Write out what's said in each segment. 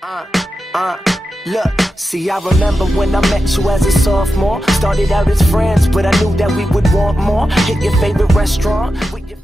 Uh, uh, look, see, I remember when I met you as a sophomore. Started out as friends, but I knew that we would want more. Hit your favorite restaurant. With your.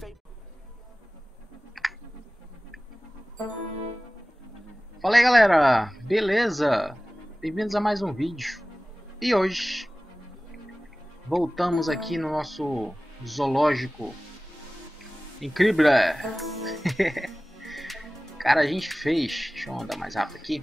Fala aí galera, beleza? Bem-vindos a mais um vídeo. E hoje voltamos aqui no nosso zoológico incrível. Cara, a gente fez, deixa eu andar mais rápido aqui.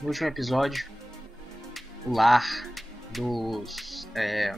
No último episódio, o lar dos. É,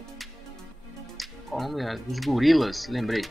nome? Dos gorilas, lembrei.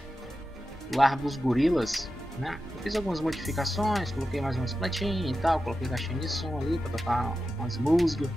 O lar dos gorilas, né? Eu fiz algumas modificações, coloquei mais umas plantinhas e tal, coloquei caixinha de som ali para tocar umas músicas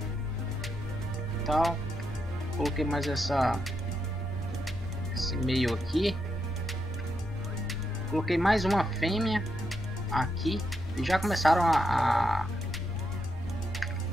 e tal. Coloquei mais essa esse meio aqui. Coloquei mais uma fêmea aqui e já começaram a, a,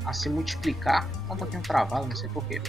a se multiplicar. Tá um pouquinho travado, não sei porquê.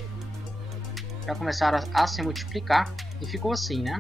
Já começaram a, a, se multiplicar e ficou assim, né?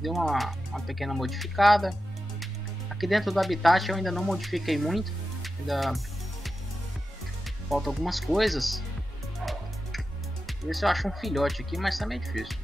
Deu uma, uma pequena modificada. Aqui dentro do habitat eu ainda não modifiquei muito. Ainda falta algumas coisas. Ver se eu acho um filhote aqui, mas também é difícil.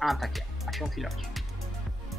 Ah, tá aqui. Achei um filhote.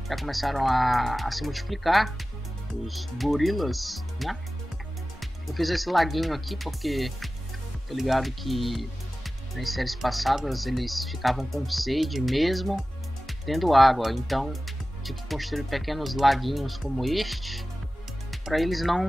Já começaram a, a se multiplicar os gorilas, né? Eu fiz esse laguinho aqui porque tô ligado que nas séries passadas eles ficavam com sede mesmo tendo água, então tinha que construir pequenos laguinhos como este para eles não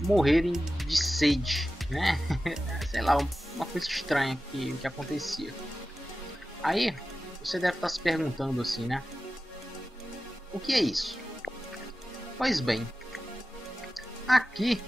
morrerem de sede, né? Sei lá, uma coisa estranha que, que acontecia. Aí você deve estar se perguntando assim, né? O que é isso? Pois bem, aqui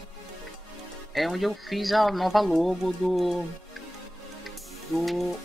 é onde eu fiz a nova logo do do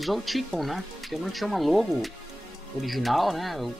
Zolticon, né? Eu não tinha uma logo original, né? Eu,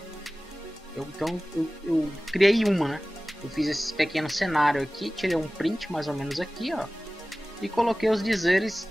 eu então eu, eu, criei uma, né? Eu fiz esse pequeno cenário aqui, tirei um print mais ou menos aqui, ó, e coloquei os dizeres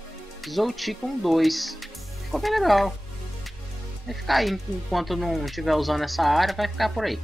Zolticon 2. Ficou bem legal. Vai ficar aí enquanto não estiver usando essa área, vai ficar por aí.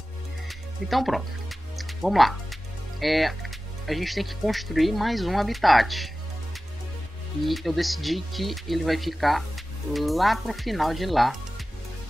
então pronto. Vamos lá é, a gente tem que construir mais um habitat. E eu decidi que ele vai ficar lá pro final de lá,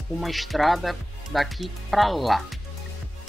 uma estrada daqui para lá.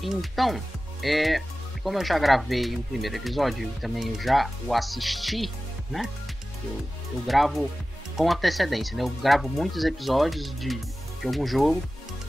Então, é, como eu já gravei o primeiro episódio e também eu já o assisti, né? Eu, eu gravo com antecedência, né? Eu gravo muitos episódios de, de algum jogo,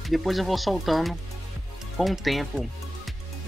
depois eu vou soltando com o tempo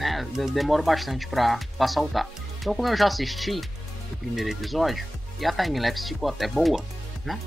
né? Demora bastante para saltar. Então, como eu já assisti o primeiro episódio e a timelapse ficou até boa, né?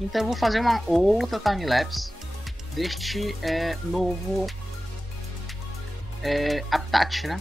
Então, eu vou fazer uma outra timelapse deste é, novo é, habitat, né?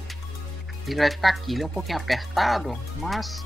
Ele vai ficar aqui. Ele é um pouquinho apertado, mas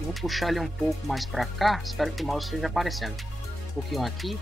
vou puxar ele um pouco mais para cá. Espero que o mouse esteja aparecendo. Um pouquinho aqui,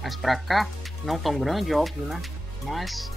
mais para cá. Não tão grande, óbvio, né? Mas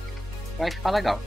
vai ficar legal.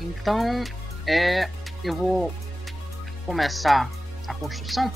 Então, é, eu vou começar a construção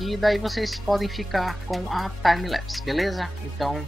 e daí vocês podem ficar com a time lapse, beleza? Então,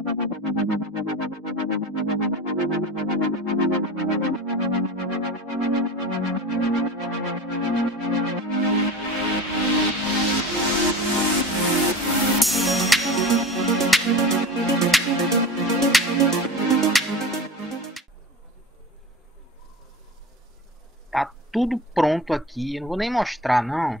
tudo pronto aqui. Não vou nem mostrar, não.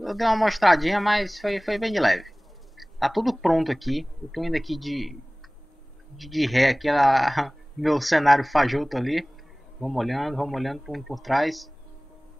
Eu dei uma mostradinha, mas foi, foi bem de leve. Tá tudo pronto aqui. Eu tô indo aqui de, de, de ré. Aqui, ela, meu cenário fajuto ali. Vamos olhando, vamos olhando por, por trás.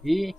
E...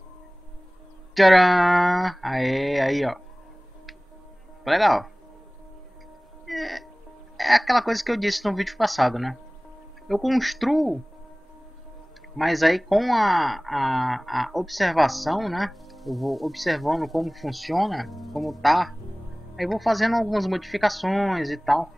Tcharam! Aê, aí, ó. Legal. É, é aquela coisa que eu disse no vídeo passado, né? Eu construo mas aí com a, a, a, observação, né? Eu vou observando como funciona, como tá. Aí vou fazendo algumas modificações e tal.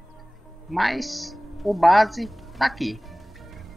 Mas o base tá aqui.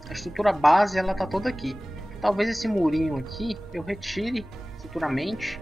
A estrutura base ela tá toda aqui. Talvez esse murinho aqui eu retire futuramente.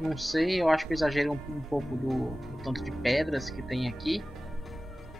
Não sei, eu acho que eu exagerei um, um pouco do, do tanto de pedras que tem aqui.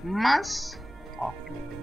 Mas Ó,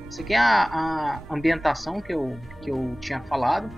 isso aqui é a, a ambientação que eu, que eu tinha falado.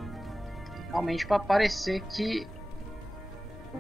Realmente para parecer que,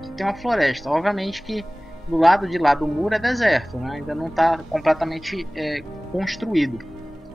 que tem uma floresta. Obviamente que do lado de lá do muro é deserto, né? ainda não está completamente é, construído.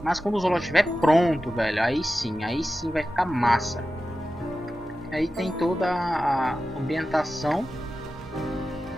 Mas quando o zoológico estiver pronto, velho, aí sim, aí sim vai ficar massa. Aí tem toda a ambientação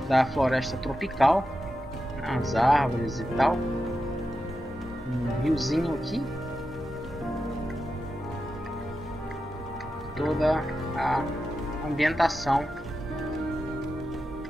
da floresta tropical, as árvores e tal riozinho aqui. Toda a ambientação.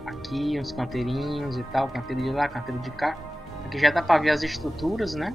Aqui uns canteirinhos e tal, canteiro de lá, canteiro de cá. Aqui já dá para ver as estruturas, né?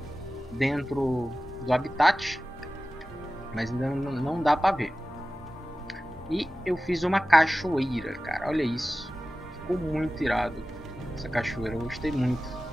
Dentro do habitat. Mas ainda não dá para ver. E eu fiz uma cachoeira, cara. Olha isso. Ficou muito irado essa cachoeira. Eu gostei muito.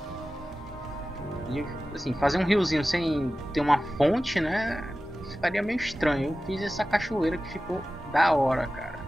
Assim, fazer um riozinho sem ter uma fonte, né? Ficaria meio estranho. Eu fiz essa cachoeira que ficou da hora, cara.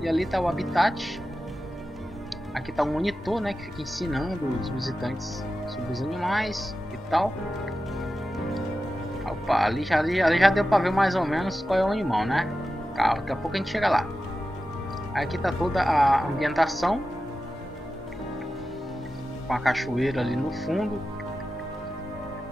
E ali tá o habitat. Aqui tá o monitor, né? Que fica ensinando os visitantes sobre os animais e tal. Opa, ali já, ali, ali já deu pra ver mais ou menos qual é o animal, né? Calma, daqui a pouco a gente chega lá. Aqui tá toda a ambientação. Com a cachoeira ali no fundo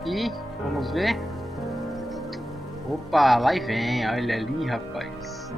e vamos ver. Opa, lá e vem. Olha ali, rapaz.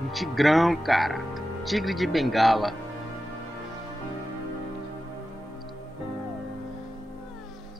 Um tigrão, cara. Tigre de bengala.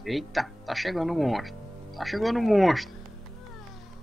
Eita, tá chegando o monstro. Tá chegando o monstro.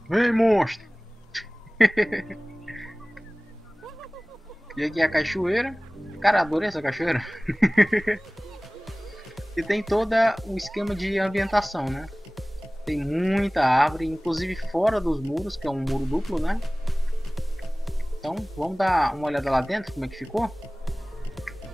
Vem, monstro. e aqui é a cachoeira. Cara, adorei essa cachoeira. E tem todo o esquema de ambientação, né? Tem muita árvore, inclusive fora dos muros, que é um muro duplo, né? Então, vamos dar uma olhada lá dentro, como é que ficou?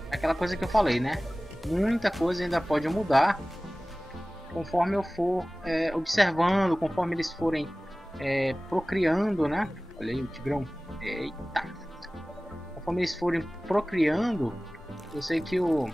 Aquela coisa que eu falei, né? Muita coisa ainda pode mudar conforme eu for é, observando, conforme eles forem é, procriando, né? Olha aí o tigrão. Eita! Conforme eles forem procriando, eu sei que o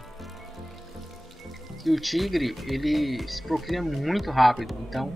e o tigre, ele se procria muito rápido. Então,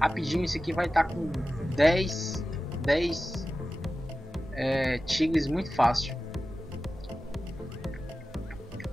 rapidinho esse aqui vai estar tá com 10, 10 é, tigres muito fácil.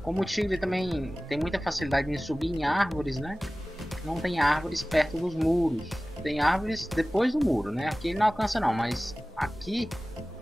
Como o tigre também tem muita facilidade em subir em árvores, né? Não tem árvores perto dos muros. Tem árvores depois do muro, né? Aqui ele não alcança não, mas aqui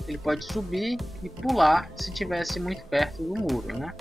ele pode subir e pular se tivesse muito perto do muro, né?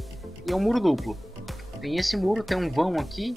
E é um muro duplo. Tem esse muro, tem um vão aqui.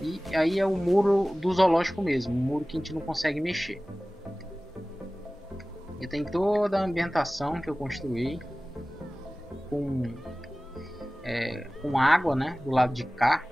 E aí é o muro do zoológico mesmo, um muro que a gente não consegue mexer. E tem toda a ambientação que eu construí com, é, com água, né, do lado de cá.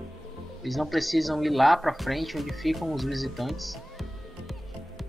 Eles não precisam ir lá para frente onde ficam os visitantes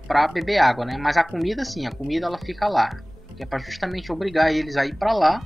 para beber água, né? Mas a comida sim, a comida ela fica lá, que é para justamente obrigar eles a ir para lá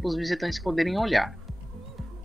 que os visitantes poderem olhar.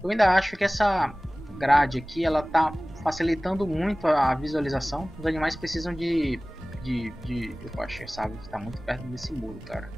Eu ainda acho que essa grade aqui ela está facilitando muito a visualização. Os animais precisam de, de, de eu acho essa árvore está muito perto desse muro, cara.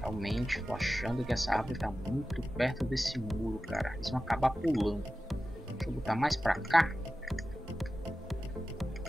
Realmente, tô achando que essa árvore está muito perto desse muro, cara. Eles vão acabar pulando. Deixa eu botar mais para cá.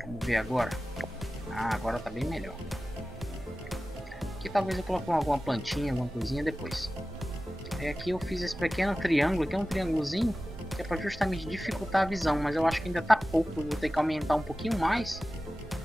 Vamos ver agora. Ah, agora tá bem melhor. Aqui talvez eu coloque alguma plantinha, alguma coisinha depois. Aí aqui eu fiz esse pequeno triângulo, aqui é um triângulozinho, que é para justamente dificultar a visão, mas eu acho que ainda tá pouco, vou ter que aumentar um pouquinho mais.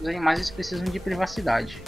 Os animais precisam de privacidade.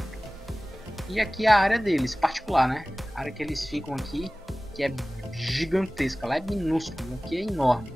E aqui a área deles, particular, né? A área que eles ficam aqui, que é gigantesca, lá é minúsculo, aqui é enorme.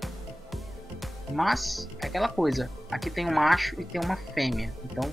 Mas, é aquela coisa, aqui tem um macho e tem uma fêmea, então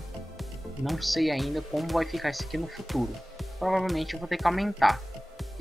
não sei ainda como vai ficar isso aqui no futuro. Provavelmente eu vou ter que aumentar.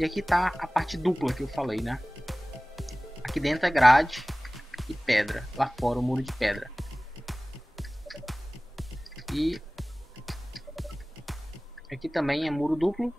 E aqui tá a parte dupla que eu falei, né? Aqui dentro é grade e pedra, lá fora o muro de pedra. E aqui também é muro duplo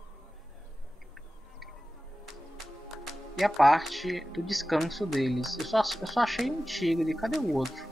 e a parte do descanso deles. Eu só, eu só achei um tigre, cadê o outro?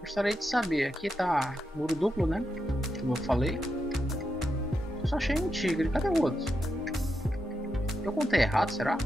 Gostaria de saber, aqui tá muro duplo, né? Como eu falei. Eu só achei um tigre, cadê o outro? Eu contei errado, será?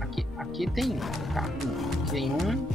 Aqui, aqui tem um, tá? Aqui tem um.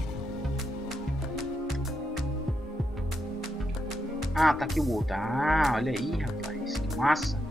Ah, tá aqui o outro. Ah, olha aí, rapaz, que massa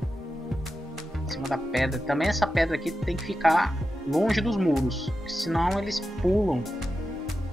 cima da pedra. Também essa pedra aqui tem que ficar longe dos muros, senão eles pulam.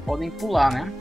Podem pular, né?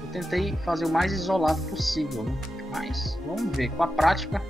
Eu tentei fazer o mais isolado possível, né? Mas vamos ver, com a prática.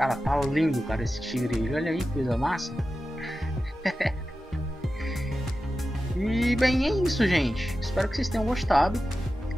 Cara, tá lindo, cara, esse tigre. Olha aí, coisa massa. e bem, é isso, gente. Espero que vocês tenham gostado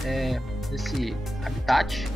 é, desse habitat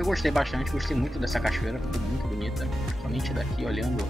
eu gostei bastante, gostei muito dessa cachoeira, ficou muito bonita. Somente daqui olhando,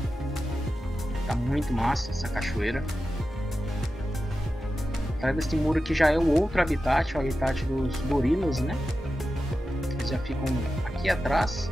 tá muito massa essa cachoeira. Atrás desse muro aqui já é o outro habitat, o habitat dos gorilas, né? Eles já ficam aqui atrás.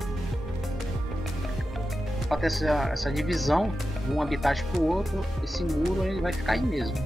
Para ter essa, essa divisão de um habitat para o outro, esse muro ele vai ficar aí mesmo.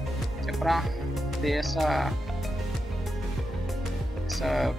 É para ter essa essa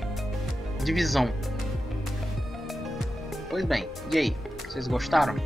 divisão Pois bem, e aí? Vocês gostaram?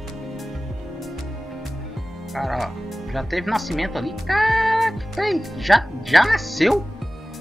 Cara, ó, já teve nascimento ali. Caraca, peraí, já, já nasceu?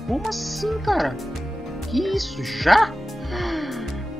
Como assim, cara? Que isso, já?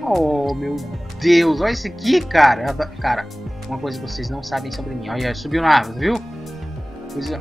Oh, meu Deus, olha isso aqui, cara. Cara, uma coisa que vocês não sabem sobre mim. Olha, subiu na árvore, viu?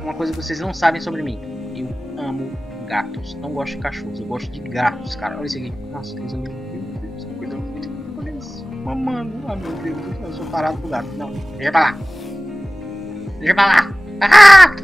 Uma coisa que vocês não sabem sobre mim. Eu amo gatos. Não gosto de cachorros, eu gosto de gatos, cara. Olha isso aqui. Nossa, coisa linda mamando. Ah, meu Deus, eu sou parado pro gato. Não, deixa pra lá. Deixa pra lá. Ah!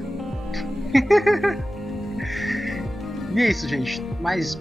e é isso, gente. Mais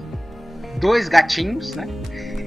dois gatinhos, né?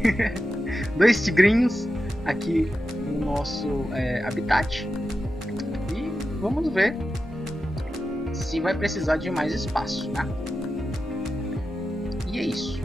dois tigrinhos aqui no nosso é, habitat. E vamos ver se vai precisar de mais espaço, né? E é isso.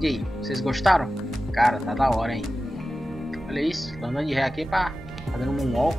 E aí, vocês gostaram? Cara, tá da hora, hein? Olha isso, tô andando de ré aqui pra fazendo um moonwalk.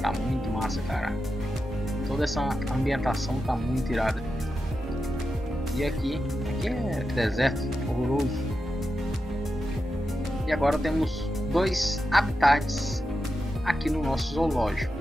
Tá muito massa, cara. Toda essa ambientação tá muito irada. E aqui, aqui é deserto, horroroso. E agora temos dois habitats aqui no nosso zoológico.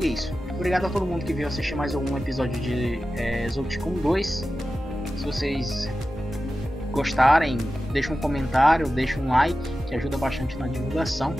E é isso. Obrigado a todo mundo que veio assistir mais algum episódio de é, Zolticon 2. Se vocês gostarem, deixe um comentário, deixe um like, que ajuda bastante na divulgação.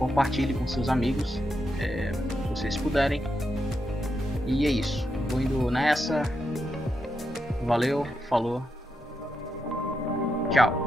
Compartilhe com seus amigos, é, se vocês puderem. E é isso. Vou indo nessa. Valeu, falou. Tchau.